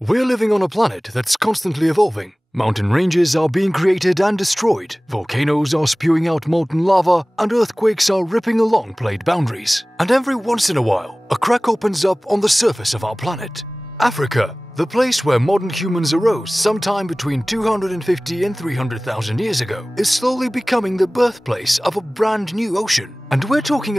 We're living on a planet that's constantly evolving. Mountain ranges are being created and destroyed, volcanoes are spewing out molten lava, and earthquakes are ripping along plate boundaries. And every once in a while, a crack opens up on the surface of our planet. Africa, the place where modern humans arose sometime between 250 and 300,000 years ago, is slowly becoming the birthplace of a brand new ocean. And we're talking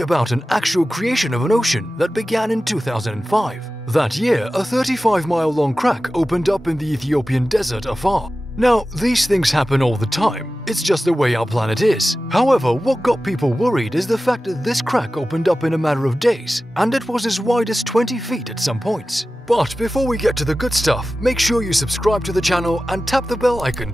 about an actual creation of an ocean that began in 2005. That year, a 35 mile long crack opened up in the Ethiopian desert Afar. Now, these things happen all the time, it's just the way our planet is. However, what got people worried is the fact that this crack opened up in a matter of days, and it was as wide as 20 feet at some points. But before we get to the good stuff, make sure you subscribe to the channel and tap the bell icon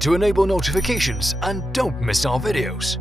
to enable notifications and don't miss our videos.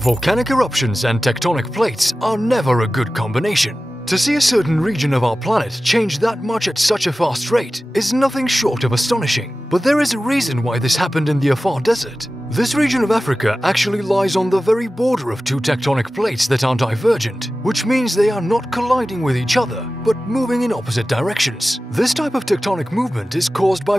Volcanic eruptions and tectonic plates are never a good combination. To see a certain region of our planet change that much at such a fast rate is nothing short of astonishing. But there is a reason why this happened in the Afar Desert. This region of Africa actually lies on the very border of two tectonic plates that are divergent, which means they are not colliding with each other, but moving in opposite directions. This type of tectonic movement is caused by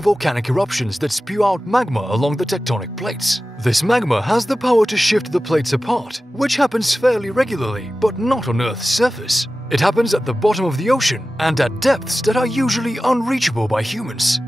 volcanic eruptions that spew out magma along the tectonic plates. This magma has the power to shift the plates apart, which happens fairly regularly, but not on Earth's surface. It happens at the bottom of the ocean and at depths that are usually unreachable by humans.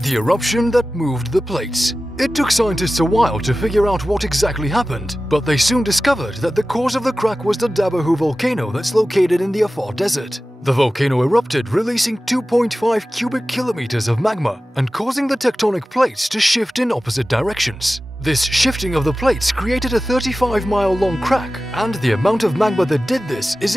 The eruption that moved the plates it took scientists a while to figure out what exactly happened, but they soon discovered that the cause of the crack was the Dabbahu volcano that's located in the Afar Desert. The volcano erupted, releasing 2.5 cubic kilometers of magma and causing the tectonic plates to shift in opposite directions. This shifting of the plates created a 35 mile long crack, and the amount of magma that did this is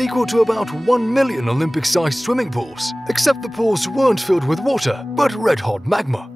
equal to about 1 million Olympic sized swimming pools, except the pools weren't filled with water, but red hot magma.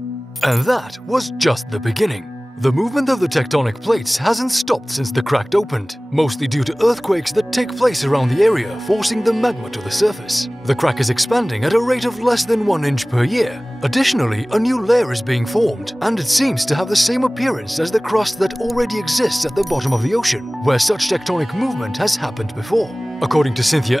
And that was just the beginning. The movement of the tectonic plates hasn't stopped since the crack opened, mostly due to earthquakes that take place around the area, forcing the magma to the surface. The crack is expanding at a rate of less than 1 inch per year. Additionally, a new layer is being formed, and it seems to have the same appearance as the crust that already exists at the bottom of the ocean, where such tectonic movement has happened before. According to Cynthia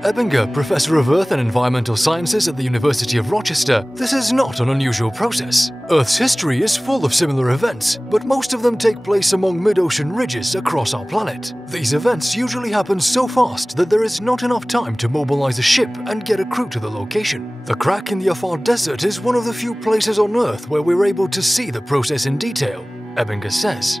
Ebinger, professor of Earth and Environmental Sciences at the University of Rochester, this is not an unusual process. Earth's history is full of similar events, but most of them take place among mid-ocean ridges across our planet. These events usually happen so fast that there is not enough time to mobilize a ship and get a crew to the location. The crack in the Afar Desert is one of the few places on Earth where we're able to see the process in detail, Ebinger says.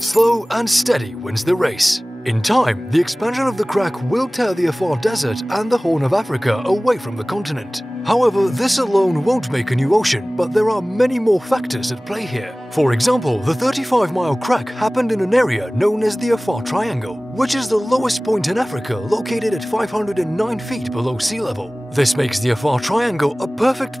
Slow and steady wins the race. In time, the expansion of the crack will tear the Afar Desert and the Horn of Africa away from the continent. However, this alone won't make a new ocean, but there are many more factors at play here. For example, the 35-mile crack happened in an area known as the Afar Triangle, which is the lowest point in Africa located at 509 feet below sea level. This makes the Afar Triangle a perfect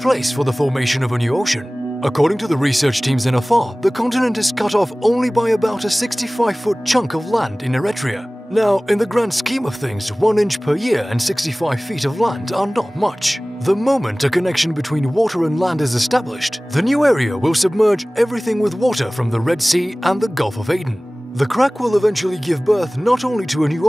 place for the formation of a new ocean. According to the research teams in Afar, the continent is cut off only by about a 65-foot chunk of land in Eritrea. Now, in the grand scheme of things, 1 inch per year and 65 feet of land are not much. The moment a connection between water and land is established, the new area will submerge everything with water from the Red Sea and the Gulf of Aden. The crack will eventually give birth not only to a new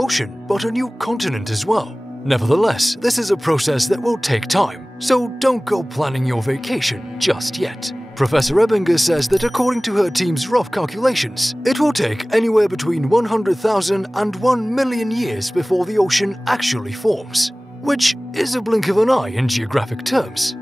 ocean, but a new continent as well. Nevertheless, this is a process that will take time, so don't go planning your vacation just yet. Professor Ebinger says that according to her team's rough calculations, it will take anywhere between 100,000 and 1 million years before the ocean actually forms, which is a blink of an eye in geographic terms.